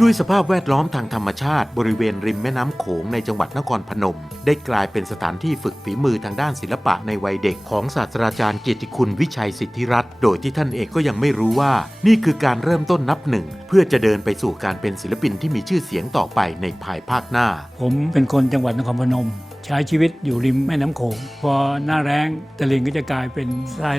ด้วยสภาพแวดล้อมทางธรรมชาติ บริเวณริมแม่น้ำโขงในจังหวัดนครพนม ได้กลายเป็นสถานที่ฝึกฝีมือทางด้านศิลปะในวัยเด็กของศาสตราจารย์เกียรติคุณวิชัยสิทธิรัตน์โดยที่ท่านเองก็ยังไม่รู้ว่า นี่คือการเริ่มต้นนับหนึ่ง เพื่อจะเดินไปสู่การเป็นศิลปินที่มีชื่อเสียงต่อไปในภายภาคหน้า ผมเป็นคนจังหวัดนครพนม ใช้ชีวิตอยู่ริมแม่น้ำโขง พอหน้าแรงตะลิงก็จะกลายเป็นทราย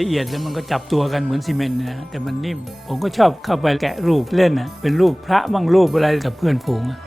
ละเอียดแล้วมันก็จับตัวกันเหมือนซีเมนต์นะแต่มันนิ่ม ผมก็ชอบเข้าไปแกะรูปเล่นนะเป็นรูปพระบ้างรูปอะไรกับเพื่อนฝูงอะ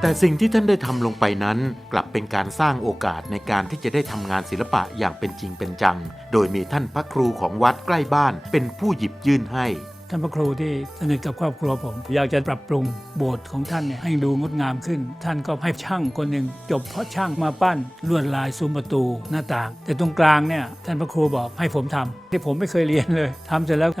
แต่สิ่งที่ท่านได้ทำลงไปนั้น กลับเป็นการสร้างโอกาสในการที่จะได้ทำงานศิลปะอย่างเป็นจริงเป็นจัง โดยมีท่านพระครูของวัดใกล้บ้านเป็นผู้หยิบยื่นให้ ท่านพระครูที่สนิทกับครอบครัวผม อยากจะปรับปรุงโบสถ์ของท่านเนี่ยให้ดูงดงามขึ้น ท่านก็ให้ช่างคนหนึ่งจบเพราะช่างมาปั้นลวดลายซุ้มประตูหน้าต่าง แต่ตรงกลางเนี่ยท่านพระครูบอกให้ผมทำที่ผมไม่เคยเรียนเลยทำเสร็จแล้วท่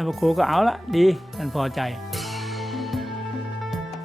านพระครูก็เอาละดีท่านพอใจ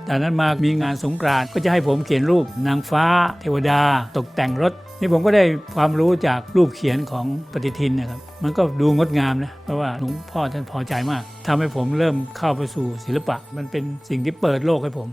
จากนั้นมามีงานสงกรานต์ก็จะให้ผมเขียนรูปนางฟ้า เทวดา ตกแต่งรถ นี่ผมก็ได้ความรู้จากรูปเขียนของปฏิทินนะครับ มันก็ดูงดงามนะ เพราะว่าหลวงพ่อท่านพอใจมากทำให้ผมเริ่มเข้าไปสู่ศิลปะ มันเป็นสิ่งที่เปิดโลกให้ผม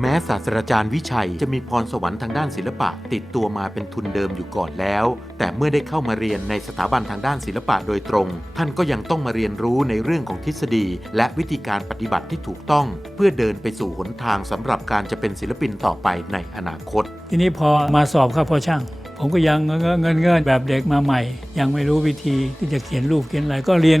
แม้ศาสตราจารย์วิชัยจะมีพรสวรรค์ทางด้านศิลปะ ติดตัวมาเป็นทุนเดิมอยู่ก่อนแล้ว แต่เมื่อได้เข้ามาเรียนในสถาบันทางด้านศิลปะโดยตรง ท่านก็ยังต้องมาเรียนรู้ในเรื่องของทฤษฎี และวิธีการปฏิบัติที่ถูกต้อง เพื่อเดินไปสู่หนทางสำหรับการจะเป็นศิลปินต่อไปในอนาคต ทีนี้พอมาสอบเข้าพอช่าง ผมก็ยังเงอะเงินเงินแบบเด็กมาใหม่ ยังไม่รู้วิธีที่จะเขียนรูปเขียนอะไรก็เรียน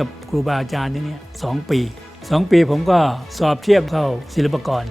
กับครูบาอาจารย์ที่นี่สองปีสองปีผมก็สอบเทียบเข้าศิลปกร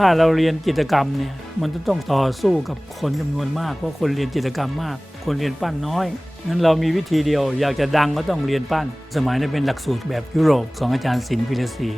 ถ้าเราเรียนจิตรกรรมเนี่ยมันจะต้องต่อสู้กับคนจำนวนมากเพราะคนเรียนจิตรกรรมมาก คนเรียนปั้นน้อยงั้นเรามีวิธีเดียว อยากจะดังก็ต้องเรียนปั้น สมัยนั้นเป็นหลักสูตรแบบยุโรปของอาจารย์ศิลป์พิรศรี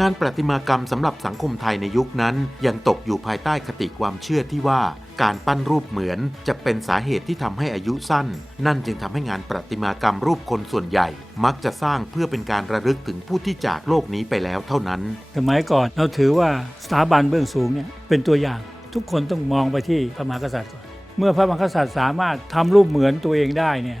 งานประติมากรรมสำหรับสังคมไทยในยุคนั้น ยังตกอยู่ภายใต้คติความเชื่อที่ว่าการปั้นรูปเหมือนจะเป็นสาเหตุที่ทำให้อายุสั้น นั่นจึงทำให้งานประติมากรรมรูปคนส่วนใหญ่ มักจะสร้างเพื่อเป็นการระลึกถึงผู้ที่จากโลกนี้ไปแล้วเท่านั้น สมัยก่อนเราถือว่าสถาบันเบื้องสูงเนี่ยเป็นตัวอย่าง ทุกคนต้องมองไปที่พระมหากษัตริย์ก่อน เมื่อพระมหากษัตริย์สามารถทำรูปเหมือนตัวเองได้เนี่ย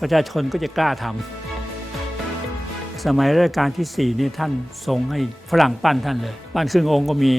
ประชาชนก็จะกล้าทำ สมัยรัชกาลที่4นี่ท่านทรงให้ฝรั่งปั้นท่านเลย ปั้นครึ่งองค์ก็มี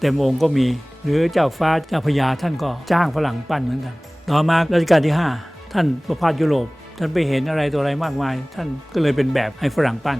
เต็มองค์ก็มี หรือเจ้าฟ้าเจ้าพระยาท่านก็จ้างฝรั่งปั้นเหมือนกัน ต่อมารัชกาลที่ 5 ท่านประพาสยุโรป ท่านไปเห็นอะไรตัวอะไรมากมาย ท่านก็เลยเป็นแบบให้ฝรั่งปั้น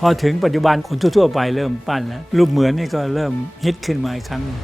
พอถึงปัจจุบันคนทั่วๆไปเริ่มปั้นแล้วรูปเหมือนนี่ก็เริ่มฮิตขึ้นมาอีกครั้งหนึ่ง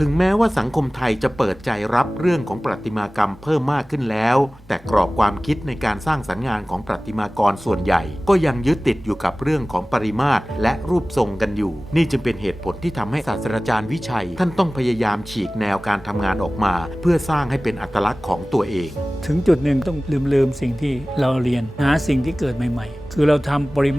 ถึงแม้ว่าสังคมไทยจะเปิดใจรับเรื่องของประติมากรรมเพิ่มมากขึ้นแล้ว แต่กรอบความคิดในการสร้างสรรค์งานของประติมากรส่วนใหญ่ ก็ยังยึดติดอยู่กับเรื่องของปริมาตรและรูปทรงกันอยู่ นี่จึงเป็นเหตุผลที่ทำให้ศาสตราจารย์วิชัย ท่านต้องพยายามฉีกแนวการทำงานออกมา เพื่อสร้างให้เป็นอัตลักษณ์ของตัวเอง ถึงจุดหนึ่งต้องลืมลืมสิ่งที่เราเรียนหาสิ่งที่เกิดใหม่ ๆ คือเราทำปริ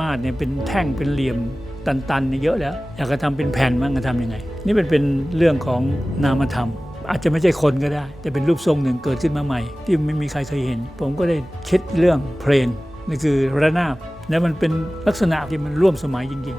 มาตรเนี่ยเป็นแท่งเป็นเหลี่ยมตันๆเนี่ยเยอะแล้วอยากจะทำเป็นแผ่นมั้งจะทำยังไง นี่เป็นเป็นเรื่องของนามธรรม อาจจะไม่ใช่คนก็ได้ แต่เป็นรูปทรงหนึ่งเกิดขึ้นมาใหม่ ที่ไม่มีใครเคยเห็น ผมก็ได้คิดเรื่องเพลนนี่คือระนาบและมันเป็นลักษณะที่มันร่วมสมัยจริง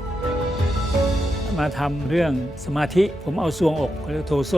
ๆ มาทำเรื่องสมาธิผมเอาซวงอกเรียกโทโซ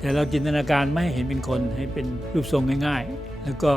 แต่เราจินตนาการไม่ให้เห็นเป็นคนให้เป็นรูปทรงง่ายๆ แล้วก็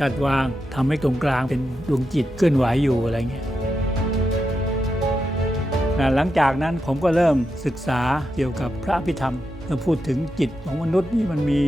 จัดวางทำให้ตรงกลางเป็นดวงจิตเคลื่อนไหวอยู่อะไรเงี้ย หลังจากนั้นผมก็เริ่มศึกษาเกี่ยวกับพระพิธรรมเราพูดถึงจิตของมนุษย์นี่มันมี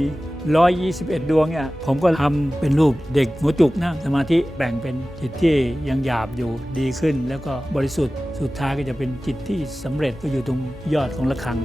121 ดวงเนี่ยผมก็ทำเป็นรูปเด็กหัวจุกนั่งสมาธิแบ่งเป็นจิตที่ยังหยาบอยู่ดีขึ้น แล้วก็บริสุทธิ์สุดท้ายก็จะเป็นจิตที่สำเร็จก็อยู่ตรงยอดของระฆัง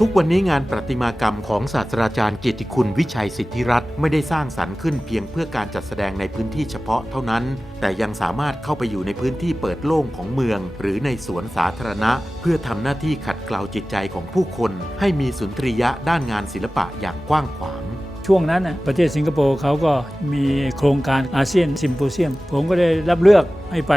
ทุกวันนี้งานประติมากรรมของศาสตราจารย์เกียรติคุณวิชัยสิทธิรัตน์ไม่ได้สร้างสรรค์ขึ้นเพียงเพื่อการจัดแสดงในพื้นที่เฉพาะเท่านั้น แต่ยังสามารถเข้าไปอยู่ในพื้นที่เปิดโล่งของเมือง หรือในสวนสาธารณะ เพื่อทำหน้าที่ขัดเกลาจิตใจของผู้คน ให้มีสุนทรียะด้านงานศิลปะอย่างกว้างขวางช่วงนั้นประเทศสิงคโปร์เขาก็มีโครงการอาเซียนซิมโพเซียม ผมก็ได้รับเลือกให้ไป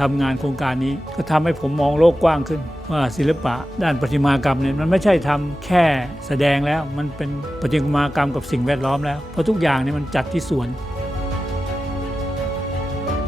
ทำงานโครงการนี้ ก็ทำให้ผมมองโลกกว้างขึ้น ว่าศิลปะด้านประติมากรรมเนี่ยมันไม่ใช่ทำแค่แสดงแล้วมันเป็นประติมากรรมกับสิ่งแวดล้อมแล้วเพราะทุกอย่างเนี่ยมันจัดที่สวน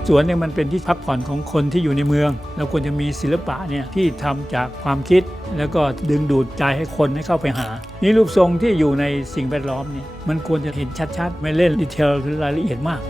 สวนเนี่ยมันเป็นที่พักผ่อนของคนที่อยู่ในเมือง เราควรจะมีศิลปะเนี่ยที่ทำจากความคิด แล้วก็ดึงดูดใจให้คนให้เข้าไปหา นี่รูปทรงที่อยู่ในสิ่งแวดล้อมเนี่ยมันควรจะเห็นชัดๆ ไม่เล่นดีเทลหรือรายละเอียดมาก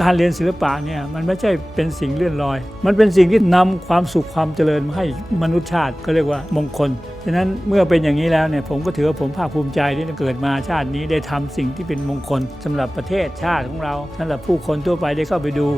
การเรียนศิลปะเนี่ยมันไม่ใช่เป็นสิ่งเลื่อนลอย มันเป็นสิ่งที่นำความสุขความเจริญมาให้มนุษยชาติก็เรียกว่ามงคล ฉะนั้นเมื่อเป็นอย่างนี้แล้วเนี่ยผมก็ถือว่าผมภาคภูมิใจที่เกิดมาชาตินี้ได้ทำสิ่งที่เป็นมงคลสำหรับประเทศชาติของเราสำหรับผู้คนทั่วไปได้เข้าไปดู